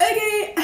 Okay.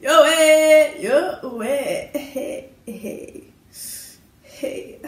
Yo, way, yo, way. Hey, hey, hey,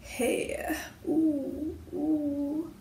hey. Ooh, ooh.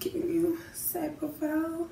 Giving you side profile.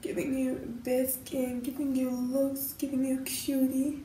Giving you bare skin, giving you looks, giving you cutie.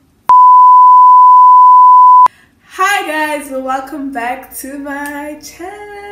Hi guys, welcome back to my channel.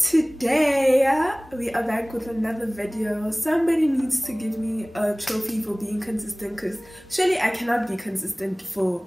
Today uh, we are back with another video. Somebody needs to give me a trophy for being consistent because surely I cannot be consistent for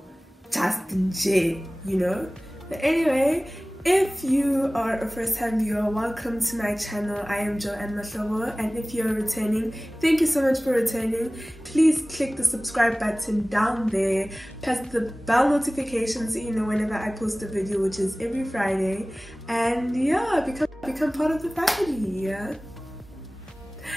Justin J, you know? But anyway, if you are a first time viewer, welcome to my channel. I am Jo-Anne Mahlobo and if you're returning, thank you so much for returning. Please click the subscribe button down there, press the bell notification so you know whenever I post a video which is every Friday and yeah, become, become part of the family.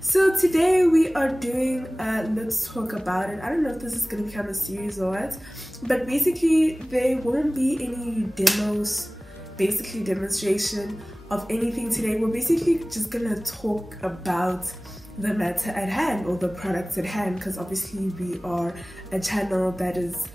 So today we are doing uh, let's talk about it. I don't know if this is gonna become a series or what, but basically there won't be any demos basically demonstration of anything today. We're basically just gonna talk about the matter at hand or the products at hand because obviously we are a channel that is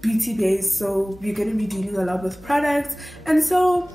beauty based so we're going to be dealing a lot with products and so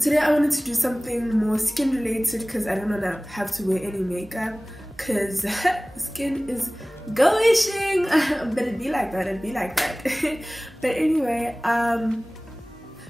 today I wanted to do something more skin related because I don't want to have to wear any makeup because skin is glowing but it'd be like that it'd be like that but anyway um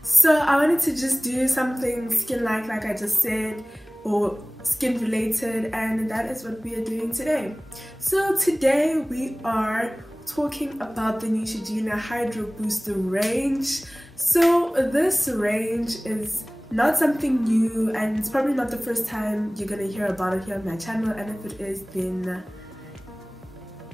so I wanted to just do something skin like like I just said or skin related and that is what we are doing today. So today we are talking about the Neutrogena Hydro Booster range. So this range is not something new and it's probably not the first time you're gonna hear about it here on my channel and if it is then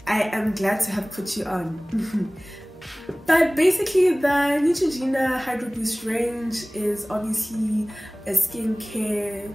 I am glad to have put you on. But basically the Neutrogena Hydro Boost range is obviously a skincare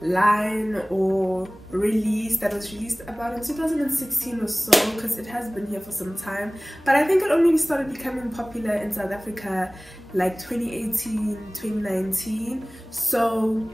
line or release that was released about in 2016 or so because it has been here for some time. But I think it only started becoming popular in South Africa like 2018 2019 so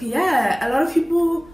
yeah a lot of people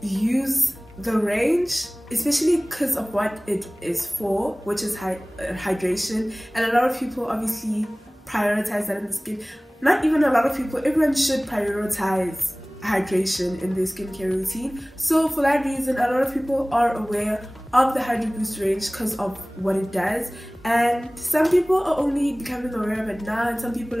use the range especially because of what it is for which is hy uh, hydration. And a lot of people obviously prioritize that in the skin. Not even a lot of people everyone should prioritize hydration in their skincare routine. So for that reason a lot of people are aware of the Hydro Boost range because of what it does. And some people are only becoming aware of it now and some people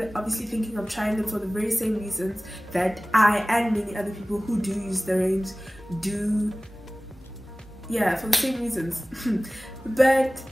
are obviously thinking of trying it for the very same reasons that I and many other people who do use the range do. Yeah for the same reasons. But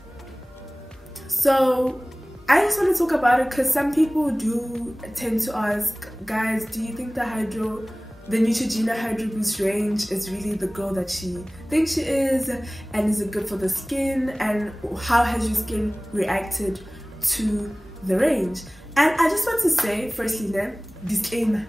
so I just want to talk about it because some people do tend to ask guys do you think the hydro the Neutrogena Hydro Boost range is really the girl that she thinks she is and is it good for the skin and how has your skin reacted to the range? And I just want to say firstly then disclaimer.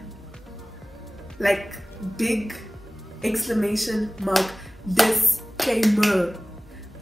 Like big exclamation mark disclaimer.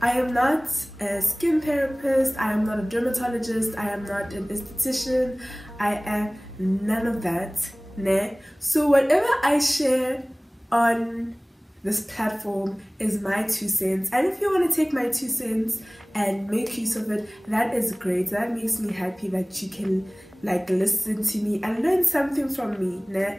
I am not a skin therapist, I am not a dermatologist, I am not an esthetician, I am none of that. Nah. So whatever I share on this platform is my two cents and if you want to take my two cents and make use of it that is great that makes me happy that you can like listen to me and learn something from me nah?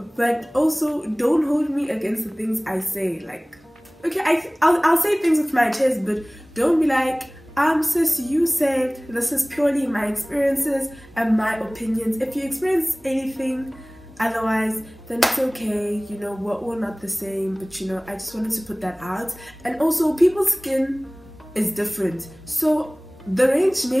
but also don't hold me against the things I say like okay, I, I'll, I'll say things with my chest, but don't be like, um, sis, you said this is purely my experiences and my opinions. If you experience anything otherwise, then it's okay. You know, what, we're not the same, but you know, I just wanted to put that out. And also, people's skin is different. So the range may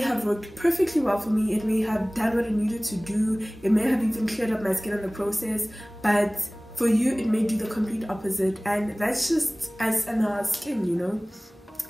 have worked perfectly well for me. It may have done what it needed to do. It may have even cleared up my skin in the process, but for you it may do the complete opposite and that's just as in our skin you know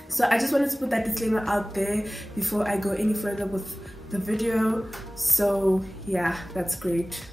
so i just wanted to put that disclaimer out there before i go any further with the video so yeah that's great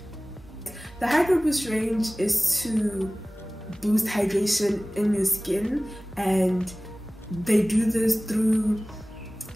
the hydro boost range is to boost hydration in your skin and they do this through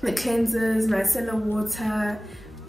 the cleansers micellar water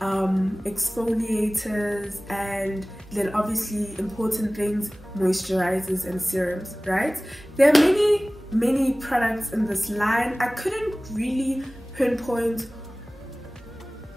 um, exfoliators, and then obviously important things, moisturizers and serums, right? There are many, many products in this line. I couldn't really pinpoint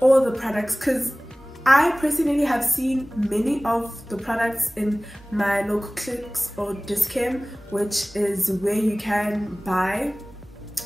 all the products because I personally have seen many of the products in my local clicks or Dis-Chem, which is where you can buy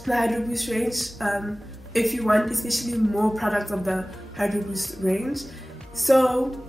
the Hydro Boost range um, if you want, especially more products of the Hydro Boost range. So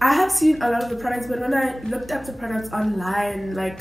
I have seen a lot of the products, but when I looked up the products online, like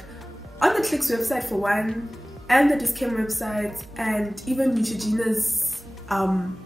on the Clicks website for one, and the Dis-Chem website, and even Neutrogena's um,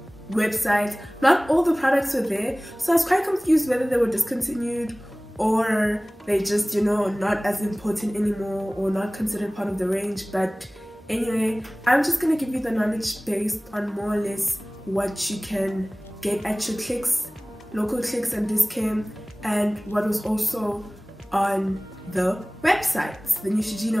website. Not all the products were there, so I was quite confused whether they were discontinued or they just, you know, not as important anymore or not considered part of the range. But anyway, I'm just gonna give you the knowledge based on more or less what you can get at your clicks, local clicks and Dis-Chem, and what was also on the website, the Neutrogena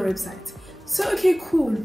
website. So okay, cool.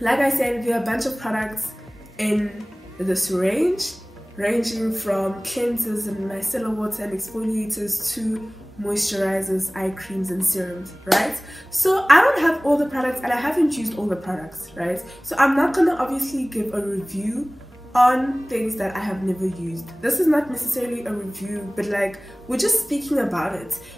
Like I said, there are a bunch of products in this range, ranging from cleansers and micellar water and exfoliators to moisturizers, eye creams and serums, right? So I don't have all the products and I haven't used all the products, right? So I'm not gonna obviously give a review on things that I have never used. This is not necessarily a review, but like we're just speaking about it.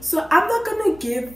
So I'm not gonna give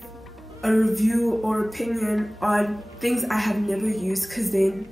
a review or opinion on things I have never used because then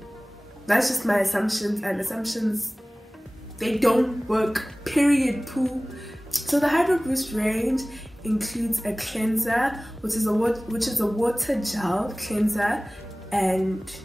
that's just my assumptions and assumptions they don't work period poo so the hydro boost range includes a cleanser which is a which is a water gel cleanser and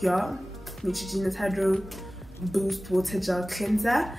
yeah Neutrogena's hydro boost water gel cleanser.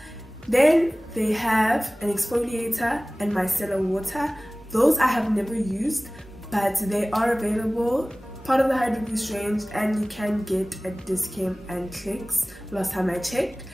Then they have an exfoliator and micellar water. Those i have never used but they are available part of the Boost range and you can get a Dis-Chem and clicks last time I checked.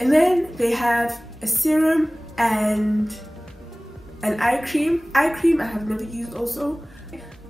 And then they have a serum and an eye cream. Eye cream I have never used also.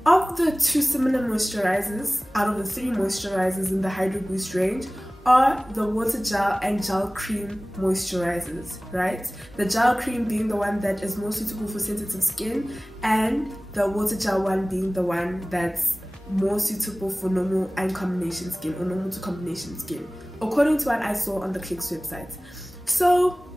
Of the two similar moisturizers out of the three moisturizers in the Hydro Boost range are the water gel and gel cream moisturizers, right? The gel cream being the one that is more suitable for sensitive skin and the water gel one being the one that's more suitable for normal and combination skin or normal to combination skin according to what I saw on the Clicks website. So,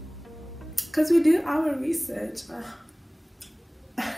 because we do our research, uh,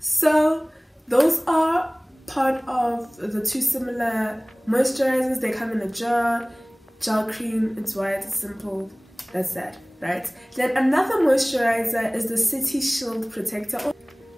so those are part of the two similar moisturizers. They come in a jar, gel cream. It's white, it's simple. That's that, right? Then another moisturizer is the City Shield Protector.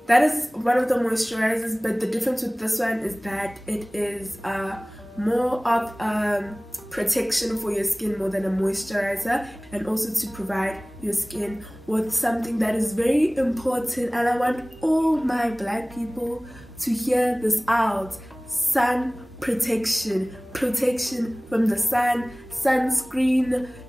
That is one of the moisturizers, but the difference with this one is that it is uh, more of um, protection for your skin more than a moisturizer and also to provide your skin with something that is very important. And I want all my black people to hear this out. Sun protection. Protection from the sun sunscreen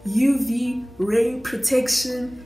UV ray protection.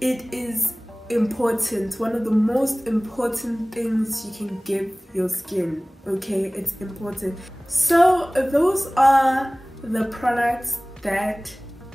It is important one of the most important things you can give your skin okay? It's important. So those are the products that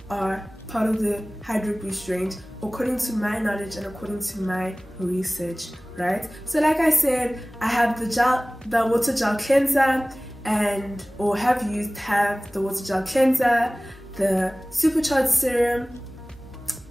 are part of the hydro boost range according to my knowledge and according to my research right? So like i said i have the gel the water gel cleanser and or have used have the water gel cleanser the supercharged serum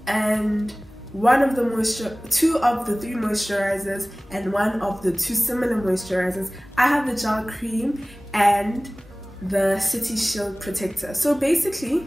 and one of the moisture two of the three moisturizers and one of the two similar moisturizers. I have the gel cream and the city shield protector. So basically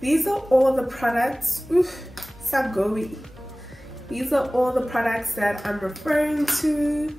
these are all the products. Oof sagowi these are all the products that i'm referring to.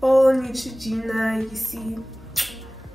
All neutrogena you see.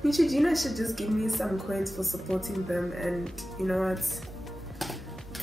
Neutrogena should just give me some coins for supporting them and you know what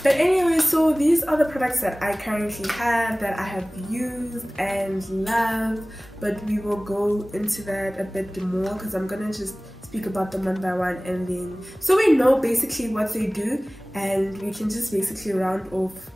but anyway so these are the products that i currently have that i have used and love but we will go into that a bit more because i'm gonna just speak about them one by one and then so we know basically what they do and we can just basically round off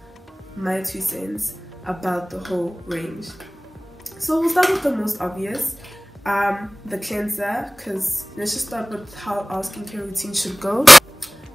my two cents about the whole range. So we'll start with the most obvious um, the cleanser because let's just start with how our skincare routine should go.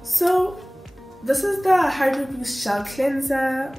So this is the Hydro Boost Gel Cleanser.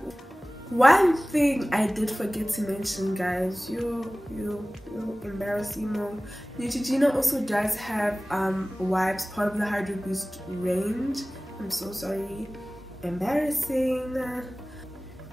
One thing I did forget to mention, guys, you, you, you embarrassing no. Neutrogena also does have um, wipes, part of the Hydro Boost range. I'm so sorry. Embarrassing.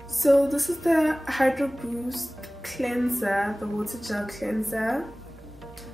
So this is the Hydro Boost cleanser, the water gel cleanser.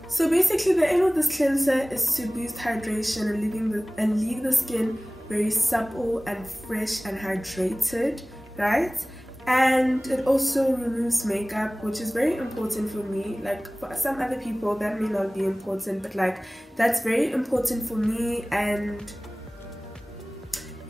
So basically the aim of this cleanser is to boost hydration and leaving the and leave the skin very supple and fresh and hydrated, right? And it also removes makeup, which is very important for me. Like for some other people that may not be important, but like that's very important for me and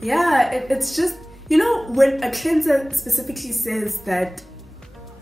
yeah, it, it's just you know when a cleanser specifically says that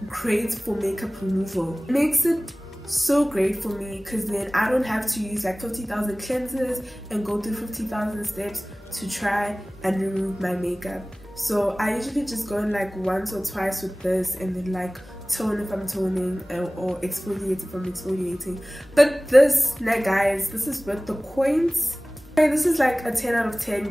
great for makeup removal. It makes it so great for me because then I don't have to use like 50,000 cleansers and go through 50,000 steps to try and remove my makeup. So I usually just go in like once or twice with this and then like tone if I'm toning or exfoliate if I'm exfoliating. But this, now guys, this is with the coins. Okay, this is like a 10 out of 10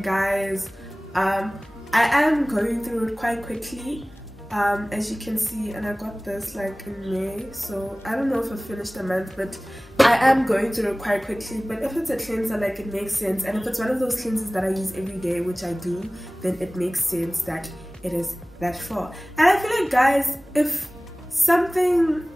guys. Um, I am going through it quite quickly um, as you can see and I got this like in May so I don't know if I finished the month but I am going through it quite quickly but if it's a cleanser like it makes sense. And if it's one of those cleansers that I use every day which I do then it makes sense that it is that far. And I feel like guys if something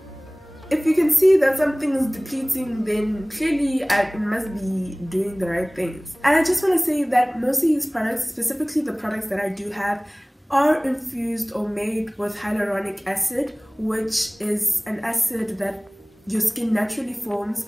if you can see that something is depleting then clearly I must be doing the right things. And I just want to say that most of these products specifically the products that I do have are infused or made with hyaluronic acid, which is an acid that your skin naturally forms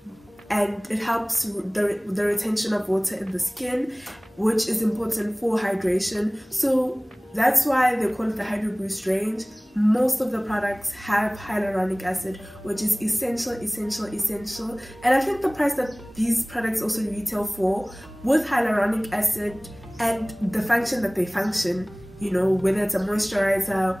and it helps the, the retention of water in the skin, which is important for hydration. So that's why they call it the Hydro Boost range. Most of the products have hyaluronic acid, which is essential, essential, essential. And I think the price that these products also retail for with hyaluronic acid and the function that they function you know, whether it's a moisturizer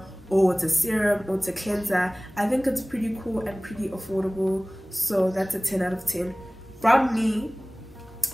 or it's a serum or it's a cleanser. I think it's pretty cool and pretty affordable. So that's a 10 out of 10 from me.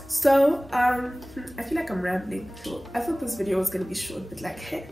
So um, I feel like I'm rambling. I thought this video was gonna be short, but like, hey.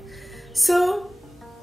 So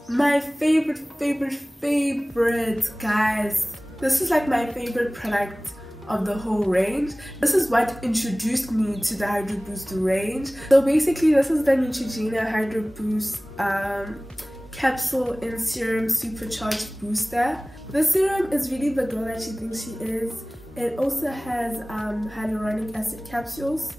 my favorite, favorite, favorite, guys. This is like my favorite product of the whole range. This is what introduced me to the Hydro Boost range. So basically this is the Neutrogena Hydro Boost um, capsule and serum supercharged booster. The serum is really the girl that she thinks she is. It also has um, hyaluronic acid capsules.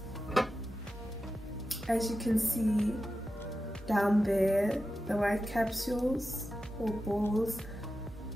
As you can see down there, the white capsules or balls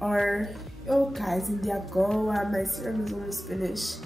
are oh guys in their go my serum is almost finished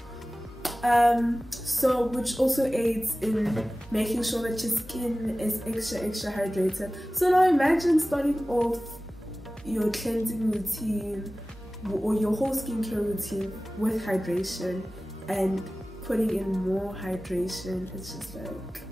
um so which also aids in making sure that your skin is extra extra hydrated. So now imagine starting off your cleansing routine or your whole skincare routine with hydration and putting in more hydration. It's just like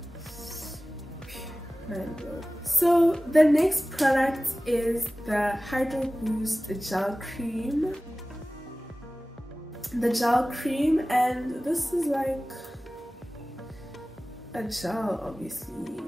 so the next product is the Hydro Boost Gel Cream. The gel cream and this is like a gel obviously.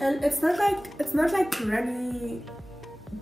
And it's not like it's not like runny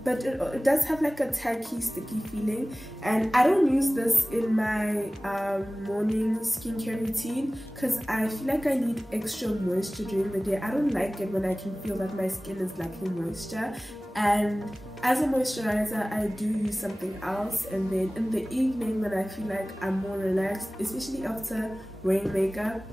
but it, it, does have like a tacky sticky feeling. And I don't use this in my um, morning skincare routine because I feel like I need extra moisture during the day. I don't like it when I can feel that my skin is lacking moisture and as a moisturizer I do use something else and then in the evening when I feel like I'm more relaxed especially after wearing makeup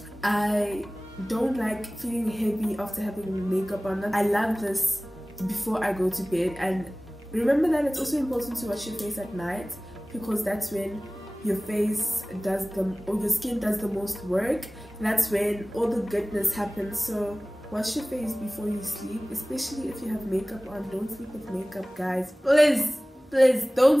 I don't like feeling heavy after having makeup on. I love this before I go to bed. And remember that it's also important to wash your face at night because that's when your face does the or your skin does the most work. That's when all the goodness happens. So wash your face before you sleep, especially if you have makeup on. Don't sleep with makeup, guys. Please, please don't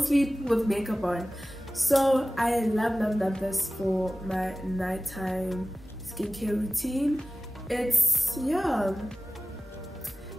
sleep with makeup on. So I love love love this for my nighttime skincare routine. It's yeah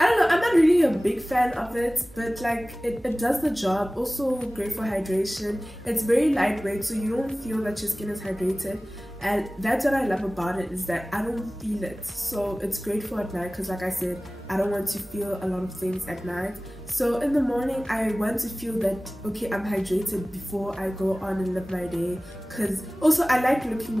I don't know, I'm not really a big fan of it, but like it, it does the job. Also great for hydration. It's very lightweight, so you don't feel that your skin is hydrated. and that's what I love about it is that I don't feel it so it's great for at night because like I said I don't want to feel a lot of things at night so in the morning I want to feel that okay I'm hydrated before I go on and live my day because also I like looking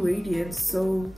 radiant so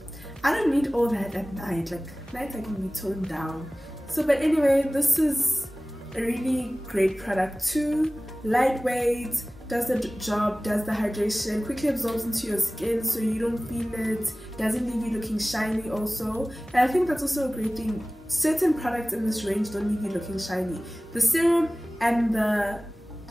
I don't need all that at night like night I can be toned down so but anyway this is a really great product too lightweight does the job, does the hydration, quickly absorbs into your skin so you don't feel it, doesn't leave you looking shiny also. And I think that's also a great thing. Certain products in this range don't leave you looking shiny. The serum and the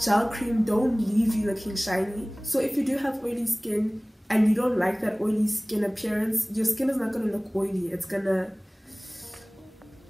gel cream don't leave you looking shiny. So if you do have oily skin and you don't like that oily skin appearance, your skin is not going to look oily. It's going to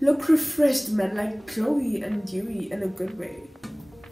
look refreshed, man, like glowy and dewy in a good way.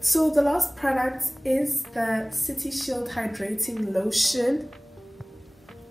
So the last product is the City Shield Hydrating Lotion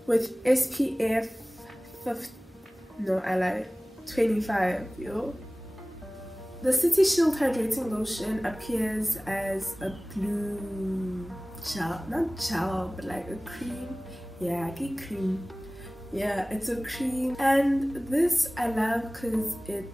with SPF 50, no I lied, 25 yo. The City Shield Hydrating Lotion appears as a blue gel, not gel, but like a cream. Yeah, a cream. Yeah, it's a cream. And this I love because it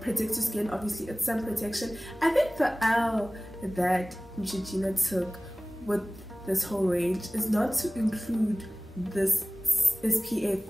protects your skin. Obviously it's sun protection. I think the l that neutrogena took with this whole range is not to include this spf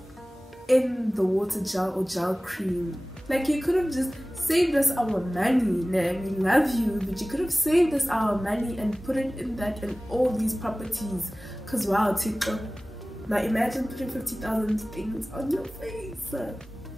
in the water gel or gel cream. Like you could have just saved us our money nah, we love you but you could have saved us our money and put it in that and all these properties. Because wow tiktok now imagine putting 50,000 things on your face.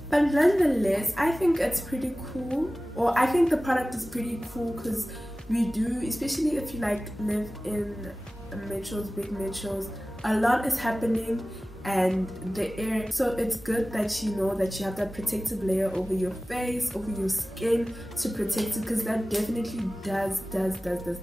But nonetheless, I think it's pretty cool, or I think the product is pretty cool because we do, especially if you like live in metros, big metros, a lot is happening and the air so it's good that you know that you have that protective layer over your face over your skin to protect it because that definitely does does does does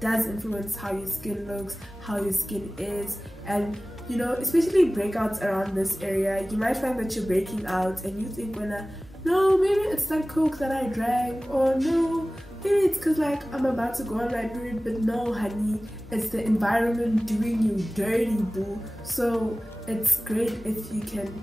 does influence how your skin looks how your skin is. And you know especially breakouts around this area you might find that you're breaking out and you think when I no maybe it's that coke that I drank or no maybe it's because like I'm about to go on my period but no honey it's the environment doing you dirty boo. So it's great if you can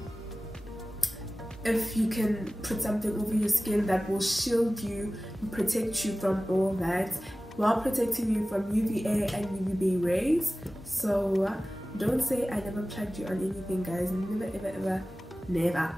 if you can put something over your skin that will shield you and protect you from all that while protecting you from UVA and UVB rays. So uh, don't say I never plugged you on anything, guys. Never, ever, ever, never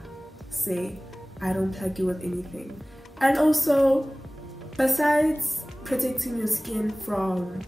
say I don't plug you with anything. And also, besides protecting your skin from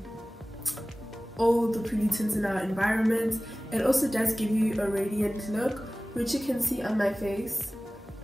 all the pollutants in our environment, it also does give you a radiant look, which you can see on my face.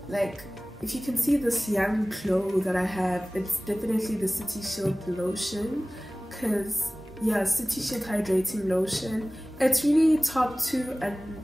Like, if you can see this young glow that I have, it's definitely the City Shield lotion because yeah city shield hydrating lotion. It's really top two and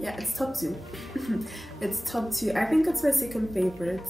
yeah it's top two. It's top two. I think it's my second favorite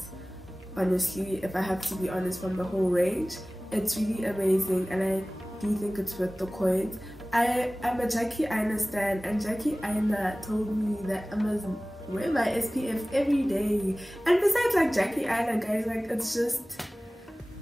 honestly if i have to be honest from the whole range. It's really amazing and i do think it's worth the coins i am a jackie aina stan and jackie aina told me that i must wear my spf every day. And besides like jackie aina guys like it's just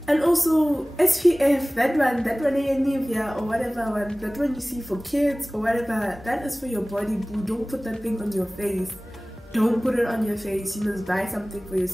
and also SPF, that one, that one Nivea or whatever one, that one you see for kids or whatever, that is for your body boo. Don't put that thing on your face. Don't put it on your face. You must buy something for your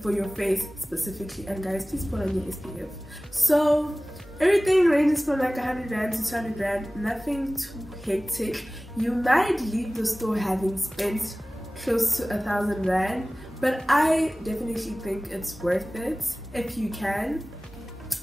for your face specifically. And guys, please put on your SPF. So everything ranges from like 100 rand to 200 rand. Nothing too hectic. You might leave the store having spent close to a thousand rand but I definitely think it's worth it if you can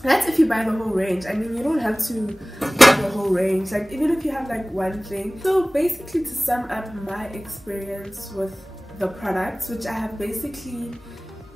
that's if you buy the whole range. I mean, you don't have to buy the whole range. Like, even if you have like one thing. So basically, to sum up my experience with the products, which I have basically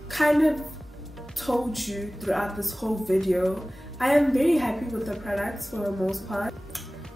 kind of told you throughout this whole video, I am very happy with the products for the most part.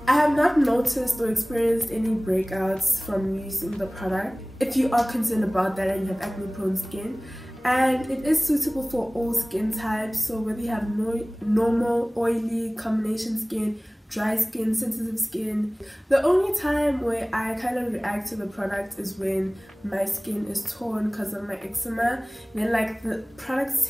I have not noticed or experienced any breakouts from using the product. If you are concerned about that and you have acne prone skin, and it is suitable for all skin types. So whether you have no, normal oily combination skin dry skin sensitive skin. The only time where i kind of react to the product is when my skin is torn because of my eczema. Then like the products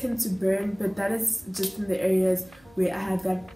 tend to burn but that is just in the areas where i have that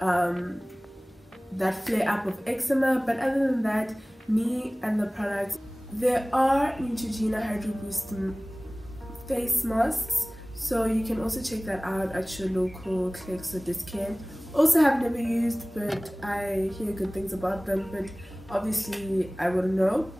um that flare up of eczema. But other than that me and the products. There are Neutrogena Hydro Boost face masks so you can also check that out at your local Clicks or Dis-Chem. Also have never used but I hear good things about them but obviously I wouldn't know.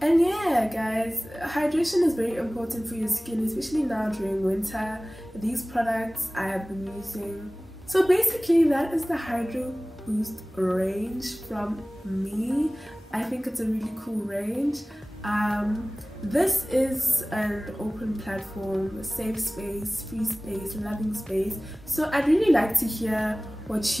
And yeah guys, hydration is very important for your skin especially now during winter. These products I have been using. So basically that is the Hydro Boost range from me. I think it's a really cool range. Um, this is an open platform, a safe space, free space, loving space. So I'd really like to hear what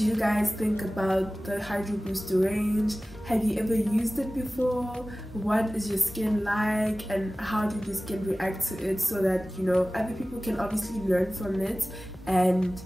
you guys think about the Hydro Boost range. Have you ever used it before? What is your skin like and how did your skin react to it so that you know other people can obviously learn from it and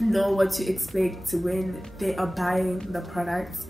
know what to expect when they are buying the products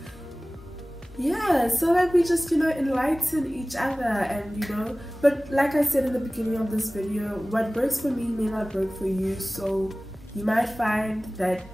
yeah so that we just you know enlighten each other and you know but like i said in the beginning of this video what works for me may not work for you. So you might find that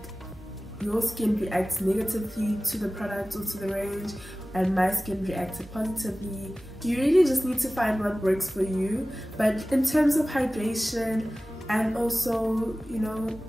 your skin reacts negatively to the product or to the range and my skin reacted positively. You really just need to find what works for you. But in terms of hydration and also you know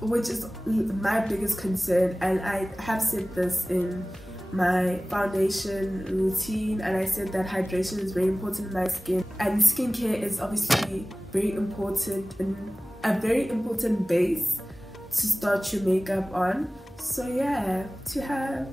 which is my biggest concern and i have said this in my foundation routine and I said that hydration is very important in my skin. And skincare is obviously very important and a very important base to start your makeup on. So yeah to have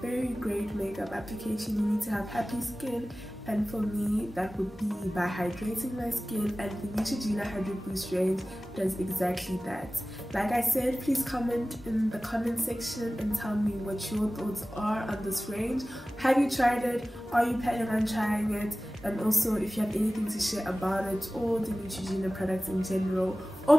very great makeup application you need to have happy skin and for me that would be by hydrating my skin and the Neutrogena Hydro Boost range does exactly that. Like I said, please comment in the comment section and tell me what your thoughts are on this range. Have you tried it? Are you planning on trying it? And also if you have anything to share about it or the Neutrogena products in general or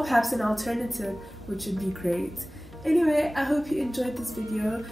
perhaps an alternative which would be great. Anyway, I hope you enjoyed this video.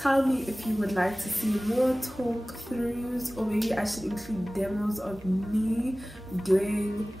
Tell me if you would like to see more talk throughs or maybe I should include demos of me doing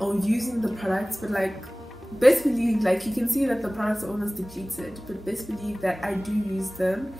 or using the products but like best believe like you can see that the products are almost depleted but best believe that I do use them.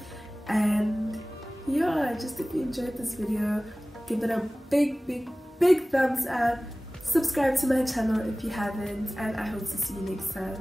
And yeah just if you enjoyed this video. Give it a big big big thumbs up. Subscribe to my channel if you haven't and I hope to see you next time